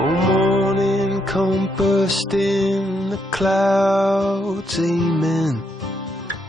Oh, morning come bursting the clouds, amen.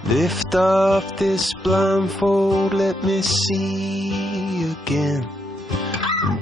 Lift off this blindfold, let me see again.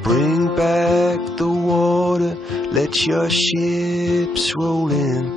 Bring back the water, let your ships roll in.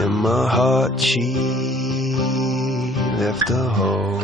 And my heart, she left a hole.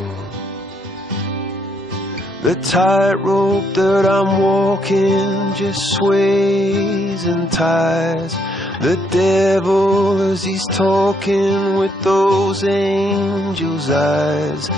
The tightrope that I'm walking just sways and ties. The devil as he's talking with those angels' eyes.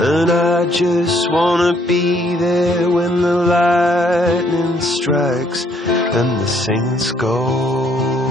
And I just wanna be there when the lightning strikes and the saints go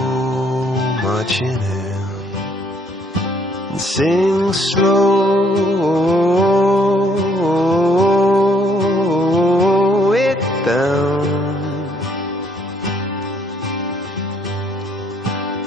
marching in. And sing slow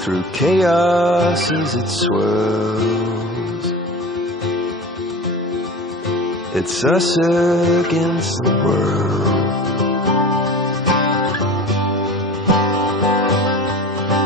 Through chaos as it swirls. It's us against the world.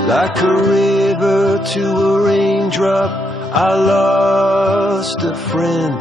Like a river to a raindrop, I lost a friend.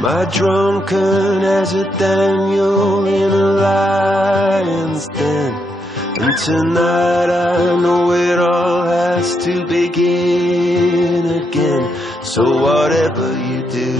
My drunken as a Daniel in a lion's den. And tonight I know it all has to begin again. So whatever you do,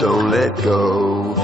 don't let go.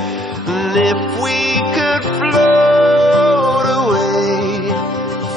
And if we could float away,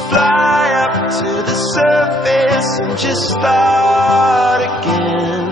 fly up to the surface and just start again.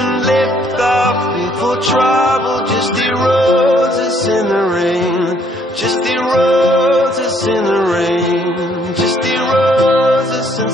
And lift off before trouble just erodes us in the rain.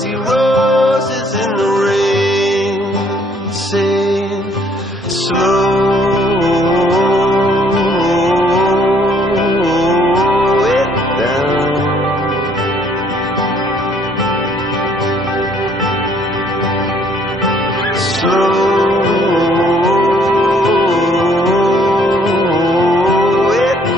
See roses in the rain. Sing slow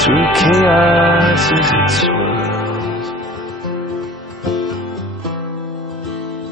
through chaos as it swirls.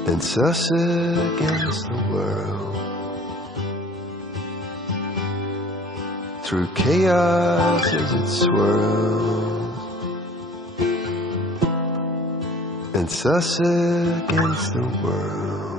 It's us against the world. Through chaos as it swirls. It's us against the world.